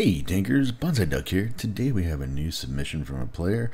Hey Dinkers, Banzi Duck here. Today we have a new submission from a player,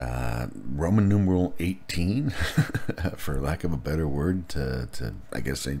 uh, Roman numeral 18, for lack of a better word, to, to I guess say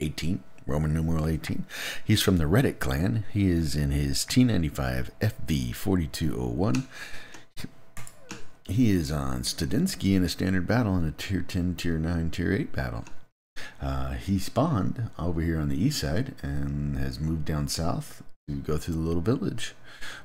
18, Roman numeral 18. He's from the Reddit clan. He is in his T95 FV4201. He is on Studinsky in a standard battle in a tier 10, tier 9, tier 8 battle. Uh, he spawned over here on the east side and has moved down south go through the little village.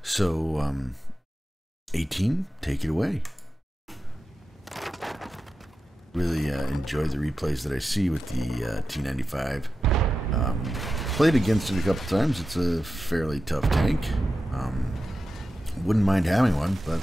So, um, 18, take it away. Really uh, enjoy the replays that I see with the uh, T95. Um, played against it a couple times. It's a fairly tough tank. Um, wouldn't mind having one, but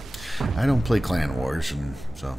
I don't play Clan Wars, and so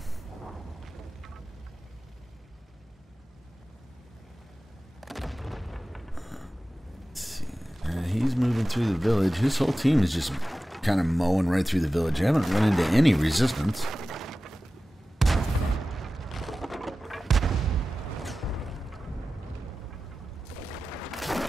moving through the village. His whole team is just kind of mowing right through the village. I haven't run into any resistance.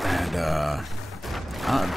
And, uh,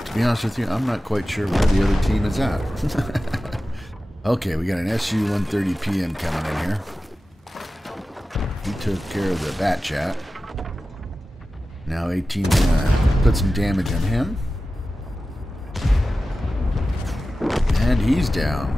to be honest with you, I'm not quite sure where the other team is at. okay, we got an SU-130 PM coming in here. He took care of the bat chat. Now 18 uh, put some damage on him. He's down.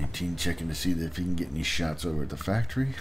Eighteen checking to see if he can get any shots over at the factory.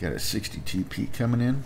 Got a 60 TP coming in.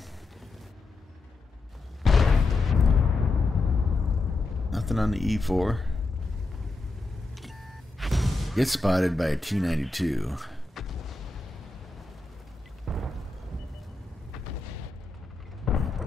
Nothing on the E4. Gets spotted by a T-92.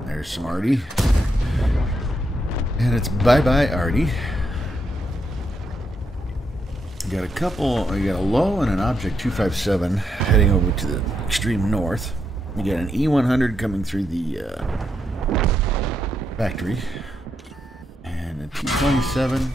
There's some Artie. And it's bye-bye Artie. got a couple, you got a low and an object 257 heading over to the extreme north. You got an E100 coming through the uh, factory. And a T27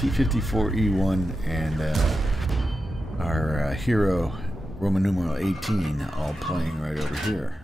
T54E1 and uh, our uh, hero Roman numeral 18 all playing right over here.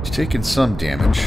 He's taking some damage.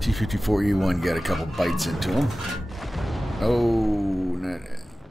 T54E1 got a couple bites into him. Oh,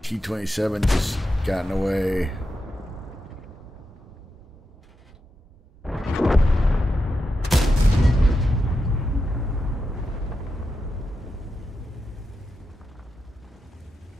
T27 just gotten away.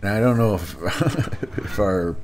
Now, I don't know if, if our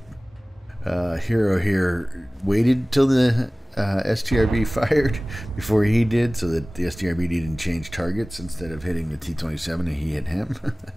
uh, hero here waited till the uh, STRV fired before he did, so that the STRV didn't change targets instead of hitting the T27 and he hit him.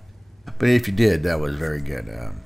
but if you did, that was very good. Um,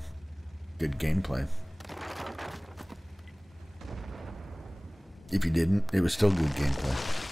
good gameplay. If you didn't, it was still good gameplay.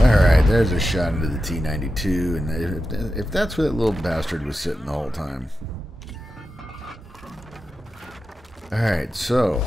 Alright, there's a shot into the T-92, and if, that's where that little bastard was sitting the whole time. Alright, so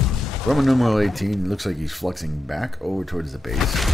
Roman numeral 18 looks like he's fluxing back over towards the base.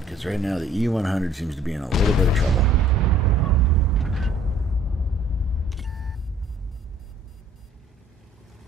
Because right now the E100 seems to be in a little bit of trouble.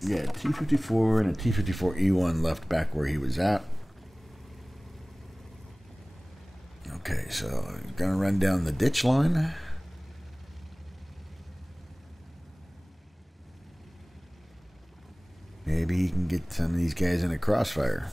Yeah, T-54 and a T-54E1 left back where he was at. Okay, so gonna run down the ditch line. Maybe he can get some of these guys in a crossfire.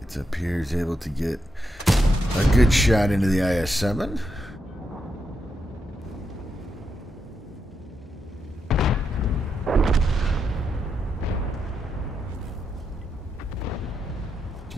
It's up here, he's able to get a good shot into the IS-7.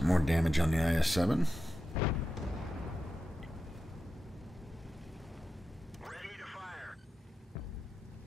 More damage on the IS-7.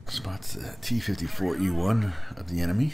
Spots the T-54E1 of the enemy.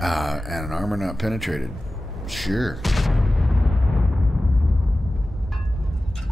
Uh, and an armor not penetrated. Sure.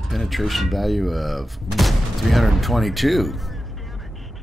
penetration value of 322.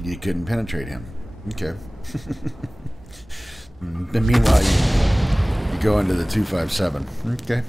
You couldn't penetrate him. Okay. but meanwhile, you, you go into the 257. Okay.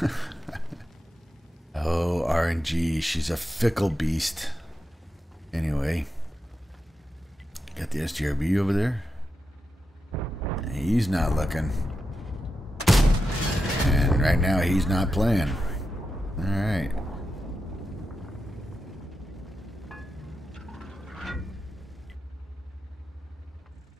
oh, RNG. She's a fickle beast. Anyway. Got the STRV over there. He's not looking. And right now he's not playing. Alright.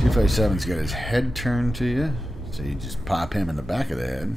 Two five seven's got his head turned to you, so you just pop him in the back of the head.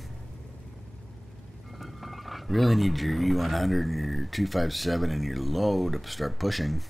Really need your E100 and your 257 and your low to start pushing.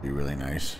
Be really nice.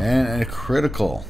And a critical.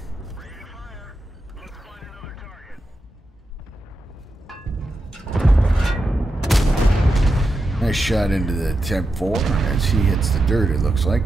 Nice shot into the Type 4 as he hits the dirt, it looks like.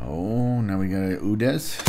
Oh, now we got a Udes.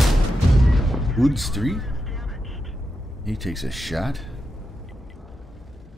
Uds 3. He takes a shot.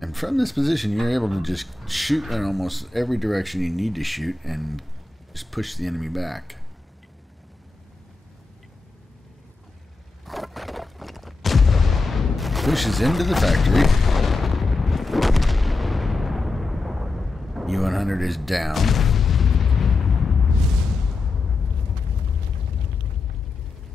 And from this position, you're able to just shoot in almost every direction you need to shoot and just push the enemy back. Pushes into the factory. U-100 is down.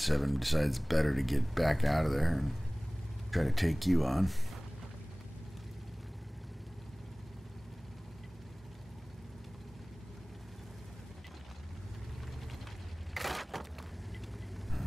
7 decides better to get back out of there and try to take you on.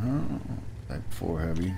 Oh, type 4 heavy.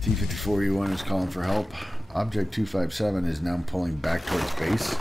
T-54E1 is calling for help. Object 257 is now pulling back towards base.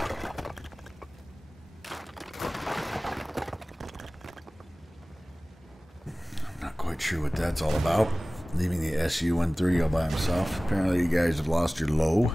I'm not quite sure what that's all about. Leaving the SU-13 all by himself. Apparently you guys have lost your low.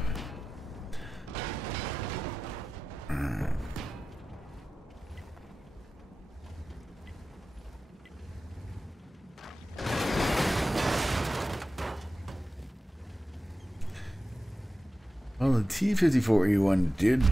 Well, the T-54E1 did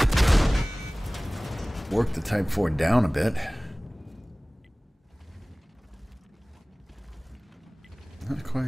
work the Type 4 down a bit.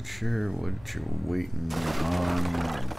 Not sure what you're waiting on,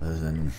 other than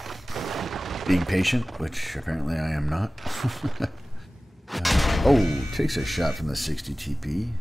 being patient, which apparently I am not. uh, oh, takes a shot from the 60 TP.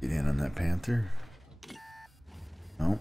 Get in on that panther. No.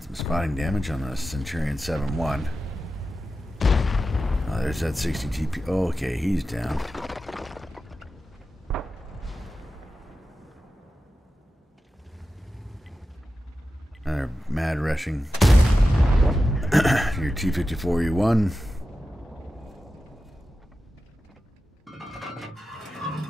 Some spotting damage on the Centurion 7-1. Oh, there's that 60 TP. Oh, okay, he's down. Another mad rushing. Your T-54E1.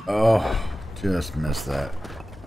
Oh, just missed that.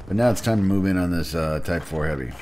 But now it's time to move in on this uh, Type 4 Heavy.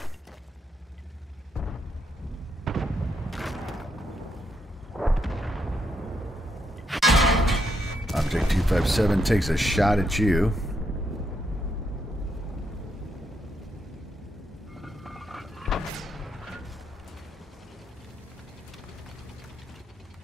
Object 257 takes a shot at you.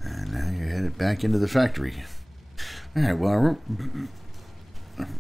And now you're headed back into the factory. All right, well,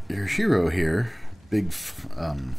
your hero here, Big um,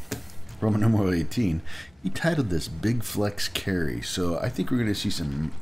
Roman numeral 18, he titled this Big Flex Carry. So I think we're going to see some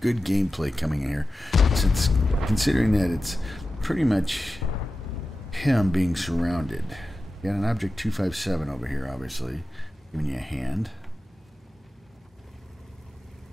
good gameplay coming here, since considering that it's pretty much him being surrounded. You got an object 257 over here, obviously, giving you a hand.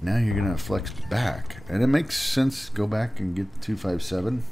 Now you're going to flex back. And it makes sense go back and get the 257.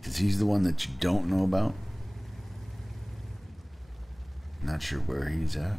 Because he's the one that you don't know about. not sure where he's at.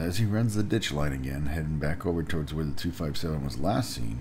As he runs the ditch line again, heading back over towards where the 257 was last seen.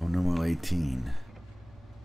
Oh, normal 18.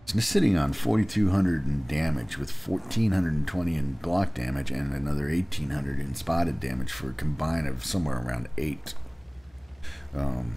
It's sitting on 4,200 in damage with 1,420 in block damage and another 1,800 in spotted damage for a combine of somewhere around 8. Um,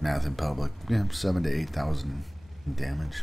math in public, yeah, 7 to 8,000 damage.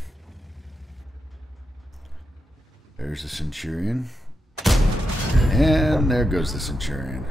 There's the Centurion. And there goes the Centurion.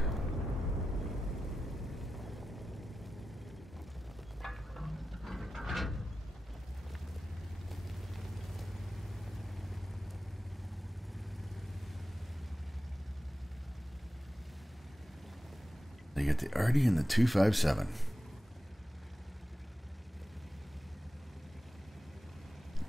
They get the Artie and the 257.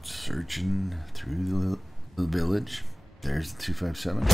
Searching through the, the village. There's the 257.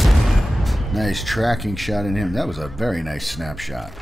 Nice tracking shot in him. That was a very nice snapshot.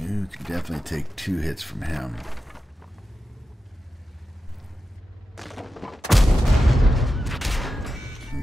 You can definitely take two hits from him.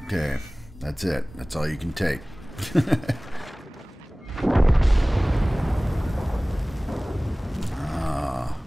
Okay, that's it. That's all you can take. ah.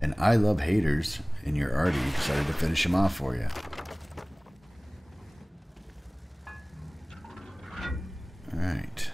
And I love haters, and your Artie decided to finish him off for you. Alright.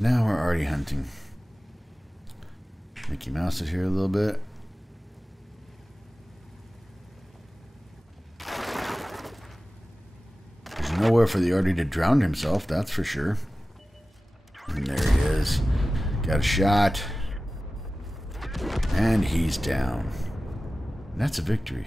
Now we're already hunting. Mickey Mouse is here a little bit. There's nowhere for the Artie to drown himself, that's for sure. And there he is. Got a shot. And he's down. That's a victory.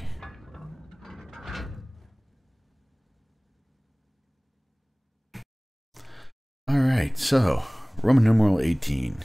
All right, so Roman numeral 18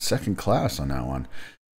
second class on that one.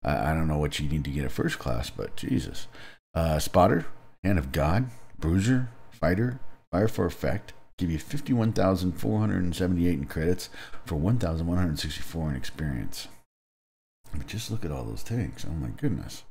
I, I don't know what you need to get a first class, but Jesus. Uh, spotter, Hand of God, Bruiser, Fighter, Fire for Effect, give you 51,478 in credits for 1,164 in experience. But just look at all those tanks. Oh my goodness.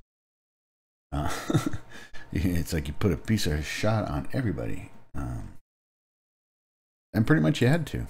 Uh, it's like you put a piece of shot on everybody. Um, and pretty much you had to.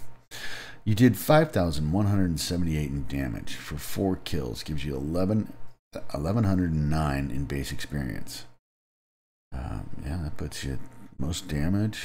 You did 5,178 in damage for four kills. Gives you 11, 1,109 in base experience. Um, yeah, that puts you most damage.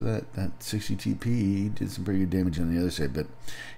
That that 60 TP did some pretty good damage on the other side, but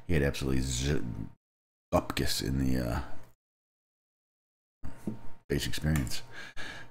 he had absolutely z- upkiss in the uh, base experience.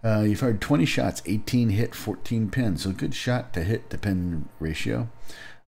Uh, you fired 20 shots, 18 hit, 14 pin. So good shot to hit to pin ratio.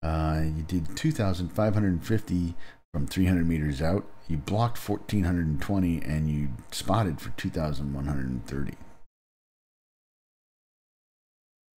Uh, you did 2,550 from 300 meters out. You blocked 1,420 and you spotted for 2,130.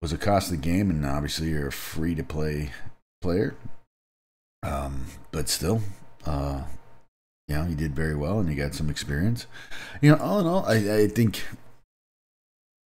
Was a costly game, and obviously you're a free to play player. Um, but still, uh, you know, you did very well and you got some experience. You know, all in all, I, I think,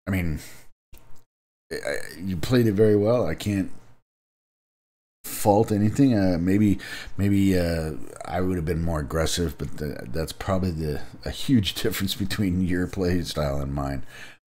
I mean, I, you played it very well. I can't fault anything. Uh, maybe maybe uh, I would have been more aggressive, but the, that's probably the a huge difference between your play style and mine.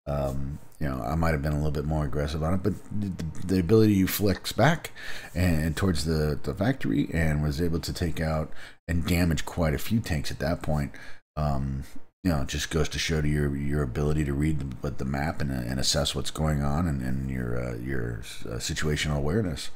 Um, you know, I might have been a little bit more aggressive on it, but the, the ability to flex back and towards the, the factory and was able to take out and damage quite a few tanks at that point. Um, you know, it just goes to show to your your ability to read the, the map and, and assess what's going on and, and your uh, your uh, situational awareness.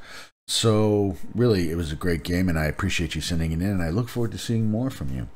So, really, it was a great game, and I appreciate you sending it in, and I look forward to seeing more from you.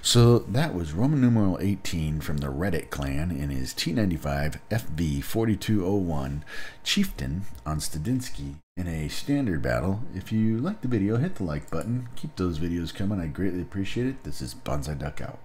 So, that was Roman numeral 18 from the Reddit clan in his T95 FV 4201 Chieftain on Studinsky in a standard battle. If you like the video, hit the like button. Keep those videos coming. I greatly appreciate it. This is Banzi Duck out.